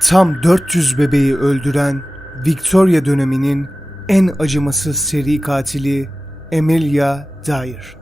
tam 400 bebeği öldüren Victoria döneminin en acımasız seri katili Emilia Dyer.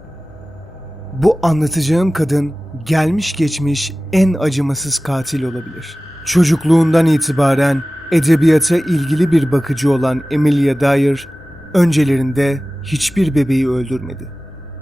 Bu anlatacağım kadın gelmiş geçmiş en acımasız katil olabilir. Çocukluğundan itibaren edebiyata ilgili bir bakıcı olan Emilia Dyer öncelerinde hiçbir bebeği öldürmedi.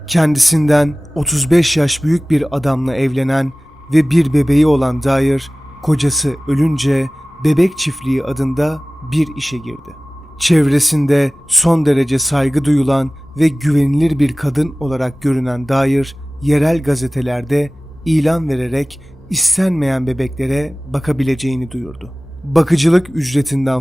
Kendisinden 35 yaş büyük bir adamla evlenen ve bir bebeği olan Dyer, kocası ölünce bebek çiftliği adında bir işe girdi. Çevresinde son derece saygı duyulan ve güvenilir bir kadın olarak görünen Dyer, yerel gazetelerde ilan vererek istenmeyen bebeklere bakabileceğini duyurdu. Bakıcılık ücretinden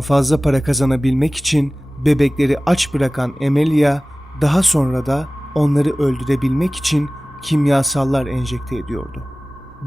fazla para kazanabilmek için bebekleri aç bırakan Emilia daha sonra da onları öldürebilmek için kimyasallar enjekte ediyordu.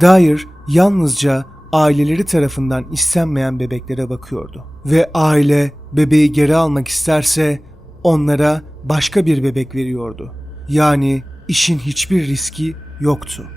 Dyer yalnızca aileleri tarafından istenmeyen bebeklere bakıyordu ve aile bebeği geri almak isterse onlara başka bir bebek veriyordu. Yani işin hiçbir riski yoktu.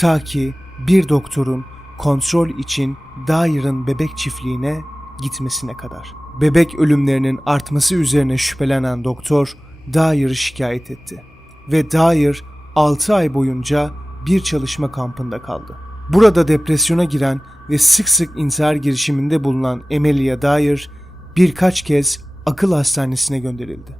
Ta ki bir doktorun kontrol için Dyer'ın bebek çiftliğine gitmesine kadar. Bebek ölümlerinin artması üzerine şüphelenen doktor Dyer'ı şikayet etti. Ve Dyer 6 ay boyunca bir çalışma kampında kaldı. Burada depresyona giren ve sık sık intihar girişiminde bulunan Emilia Dyer birkaç kez akıl hastanesine gönderildi.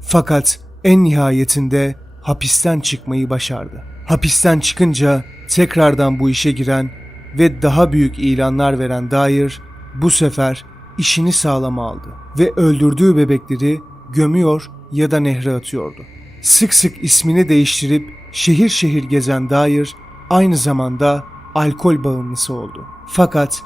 Fakat en nihayetinde hapisten çıkmayı başardı. Hapisten çıkınca tekrardan bu işe giren ve daha büyük ilanlar veren Dyer bu sefer işini sağlama aldı ve öldürdüğü bebekleri gömüyor ya da nehre atıyordu. Sık sık ismini değiştirip şehir şehir gezen Dyer aynı zamanda alkol bağımlısı oldu. Fakat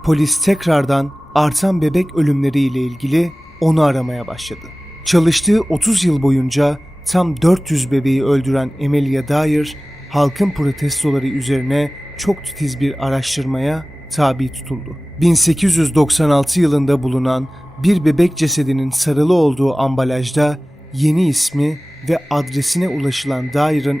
polis tekrardan artan bebek ölümleriyle ilgili onu aramaya başladı. Çalıştığı 30 yıl boyunca tam 400 bebeği öldüren Emilia Dyer, halkın protestoları üzerine çok titiz bir araştırmaya tabi tutuldu. 1896 yılında bulunan bir bebek cesedinin sarılı olduğu ambalajda yeni ismi ve adresine ulaşılan Dyer'ın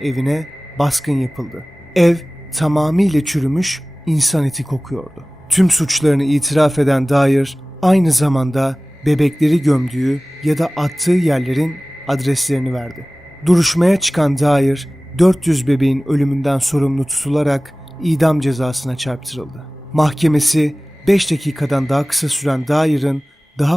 evine baskın yapıldı. Ev tamamıyla çürümüş insan eti kokuyordu. Tüm suçlarını itiraf eden Dyer aynı zamanda bebekleri gömdüğü ya da attığı yerlerin adreslerini verdi. Duruşmaya çıkan Dyer 400 bebeğin ölümünden sorumlu tutularak idam cezasına çarptırıldı. Mahkemesi 5 dakikadan daha kısa süren Dyer'ın daha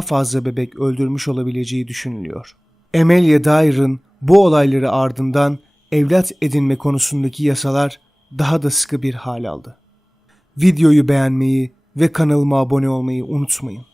fazla bebek öldürmüş olabileceği düşünülüyor. Emilia Dyer'ın bu olayları ardından evlat edinme konusundaki yasalar daha da sıkı bir hal aldı. Videoyu beğenmeyi ve kanalıma abone olmayı unutmayın.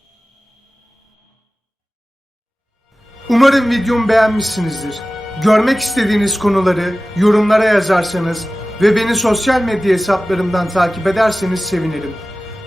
Umarım videomu beğenmişsinizdir. Görmek istediğiniz konuları yorumlara yazarsanız ve beni sosyal medya hesaplarımdan takip ederseniz sevinirim.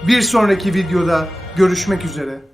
Bir sonraki videoda görüşmek üzere.